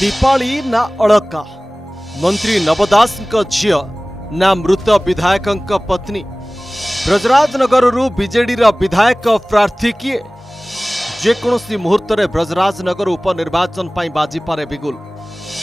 ना मंत्री अन्ती नव ना मृत विधायक पत्नी ब्रजराज ब्रजराजनगरु विजेडि विधायक प्रार्थी कि जो मुहुत ब्रजराजनगर उपनिर्वाचन पनि बाजिपे बिगुल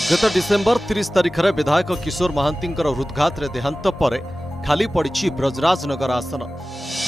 गत डिसेम्बर तिरि तारिखले विधाकिशोर देहांत हृद्घात खाली खालि ब्रजराज नगर आसन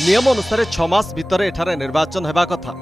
नियमअनुसार छ भएर एठ निर्वाचन हावा कथा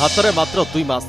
हातले मात्र दुई मास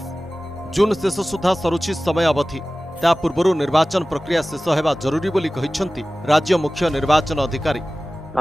जुन शेष सुधा सर्छ समय अवधि ତା ପୂର୍ବରୁ ନିର୍ବାଚନ ପ୍ରକ୍ରିୟା ଶେଷ ହେବା ଜରୁରୀ ବୋଲି କହିଛନ୍ତି ରାଜ୍ୟ ମୁଖ୍ୟ ନିର୍ବାଚନ ଅଧିକାରୀ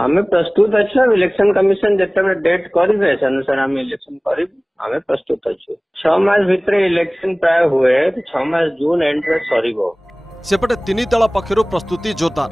ଆମେ ପ୍ରସ୍ତୁତ ଅଛୁ ଇଲେକ୍ସନ କମିଶନ ଯେତେବେଳେ ଡେଟ୍ କରିବେ ସେ ଅନୁସାରେ ଆମେ ଇଲେକ୍ସନ କରିବୁ ଆମେ ପ୍ରସ୍ତୁତ ଅଛୁ ଛଅ ମାସ ଭିତରେ ଇଲେକ୍ସନ ପ୍ରାୟ ହୁଏ ଛଅ ମାସ ଜୁନ ଏଣ୍ଡରେ ସରିବ ସେପଟେ ତିନି ଦଳ ପକ୍ଷରୁ ପ୍ରସ୍ତୁତି ଜୋରଦାର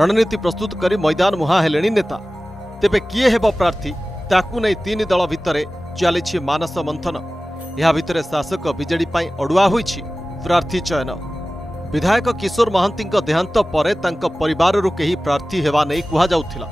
ରଣନୀତି ପ୍ରସ୍ତୁତ କରି ମଇଦାନ ମୁହାଁ ହେଲେଣି ନେତା ତେବେ କିଏ ହେବ ପ୍ରାର୍ଥୀ ତାକୁ ନେଇ ତିନି ଦଳ ଭିତରେ ଚାଲିଛି ମାନସ ମନ୍ଥନ ଏହା ଭିତରେ ଶାସକ ବିଜେଡି ପାଇଁ ଅଡୁଆ ହୋଇଛି ପ୍ରାର୍ଥୀ ଚୟନ ବିଧାୟକ କିଶୋର ମହାନ୍ତିଙ୍କ ଦେହାନ୍ତ ପରେ ତାଙ୍କ ପରିବାରରୁ କେହି ପ୍ରାର୍ଥୀ ହେବା ନେଇ କୁହାଯାଉଥିଲା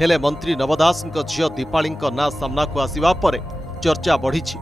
ହେଲେ ମନ୍ତ୍ରୀ ନବ ଦାସଙ୍କ ଝିଅ ଦୀପାଳୀଙ୍କ ନାଁ ସାମ୍ନାକୁ ଆସିବା ପରେ ଚର୍ଚ୍ଚା ବଢ଼ିଛି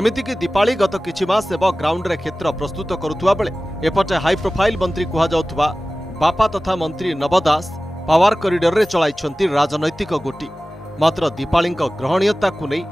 ଏମିତିକି ଦୀପାଳୀ ଗତ କିଛି ମାସ ହେବ ଗ୍ରାଉଣ୍ଡରେ କ୍ଷେତ୍ର ପ୍ରସ୍ତୁତ କରୁଥିବା ବେଳେ ଏପଟେ ହାଇପ୍ରୋଫାଇଲ୍ ମନ୍ତ୍ରୀ କୁହାଯାଉଥିବା ବାପା ତଥା ମନ୍ତ୍ରୀ ନବ ଦାସ ପାୱାର କରିଡରରେ ଚଳାଇଛନ୍ତି ରାଜନୈତିକ ଗୋଟି ମାତ୍ର ଦୀପାଳୀଙ୍କ ଗ୍ରହଣୀୟତାକୁ ନେଇ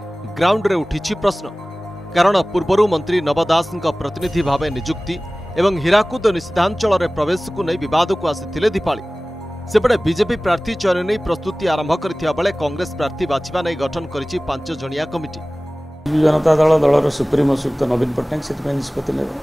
ଗ୍ରାଉଣ୍ଡରେ ଉଠିଛି ପ୍ରଶ୍ନ କାରଣ ପୂର୍ବରୁ ମନ୍ତ୍ରୀ ନବ ଦାସଙ୍କ ପ୍ରତିନିଧି ଭାବେ ନିଯୁକ୍ତି ଏବଂ ହୀରାକୁଦ ନିଷିଦ୍ଧାଞ୍ଚଳରେ ପ୍ରବେଶକୁ ନେଇ ବିବାଦକୁ ଆସିଥିଲେ ଦୀପାଳି ସେପଟେ ବିଜେପି ପ୍ରାର୍ଥୀ ଚୟନ ନେଇ ପ୍ରସ୍ତୁତି ଆରମ୍ଭ କରିଥିବା ବେଳେ କଂଗ୍ରେସ ପ୍ରାର୍ଥୀ ବାଛିବା ନେଇ ଗଠନ କରିଛି ପାଞ୍ଚ ଜଣିଆ କମିଟି ବିଜୁ ଜନତା ଦଳ ଦଳର ସୁପ୍ରିମୋ ଶ୍ରୀଯୁକ୍ତ ନବୀନ ପଟ୍ଟନାୟକ ସେଥିପାଇଁ ନିଷ୍ପତ୍ତି ନେବେ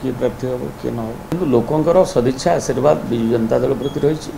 କିଏ ପ୍ରାର୍ଥୀ ହେବ କିଏ ନ ହେବ କିନ୍ତୁ ଲୋକଙ୍କର ସଦିଚ୍ଛା ଆଶୀର୍ବାଦ ବିଜୁ ଜନତା ଦଳ ପ୍ରତି ରହିଛି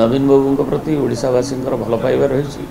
ନବୀନ ବାବୁଙ୍କ ପ୍ରତି ଓଡ଼ିଶାବାସୀଙ୍କର ଭଲ ପାଇବା ରହିଛି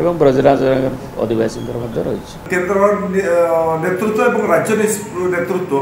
এবং ব্রজরাজনগর অধিবাসীদের মধ্যে রয়েছে কেন্দ্র নেতৃত্ব এবং রাজ্য নেতৃত্ব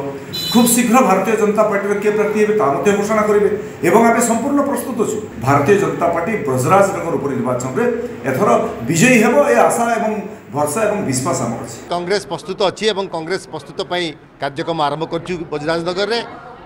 খুব শীঘ্র ভারতীয় জনতা পার্টির কে প্রার্থী হবে তা মধ্যে ঘোষণা করবে এবং আমি সম্পূর্ণ প্রস্তুত আছি ভারতীয় জনতা পার্টি ব্রজরাজনগর উপনির্বাচনের এথর বিজয়ী হব এ আশা এবং ভরসা এবং বিশ্বাস আমার আছে কংগ্রেস প্রস্তুত অছি এবং কংগ্রেস প্রস্তুত পাই কার্যক্রম আরম্ভ করছি ব্রজরাজনগরে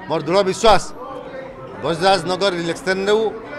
মর দৃঢ় বিশ্বাস Brajrajnagar election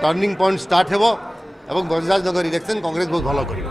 turning point start হব এবং ব্রজরাজনগর ইলেকশন কংগ্রেস বহু ভালো করবে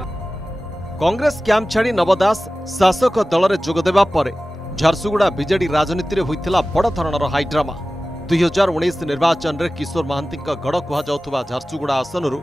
কংগ্রেস ক্যাম্প ছাড়ি নব দাস শাসক দলরে যোগ দেওয়া পরে ঝারসুগুড়া বিজেডি রাজনীতিরে হয়েছিলা বড় ধরনের হাইড্রামা দুই হাজার উনিশ নির্বাচনের কিশোর মহান্তি গড় কুহযাওয়া ঝারসুগুড়া আসনর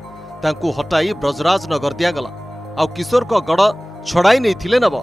তাঁকু হটাই ব্রজরাজনগর দিয়াগলা আউ কিশোর গড় ছড়াই নেইলে নব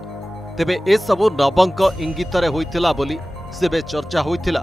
তেবে এসবু নবঙ্ক ইঙ্গিতরে হয়েছিলা বলি সেবে চর্চা হয়েছিল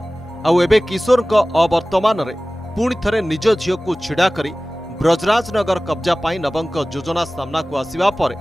আউ এবে কিশোর অবর্তমানরে পুঁ থরে নিজ ঝিউকু ছিড়া করে ব্রজরাজনগর কব্জা পাই নবঙ্ক যোজনা সামনাকু আসবা পরে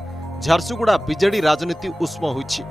ଝାରସୁଗୁଡ଼ା ବିଜେଡି ରାଜନୀତି ଉଷ୍ମ ହୋଇଛି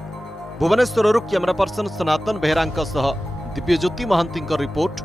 ଭୁବନେଶ୍ୱରରୁ କ୍ୟାମେରା ପର୍ସନ ସନାତନ ବେହେରାଙ୍କ ସହ ଦିବ୍ୟଜ୍ୟୋତି ମହାନ୍ତିଙ୍କ ରିପୋର୍ଟ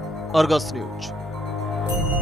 ଅର୍ଗସ୍ ନ୍ୟୁଜ୍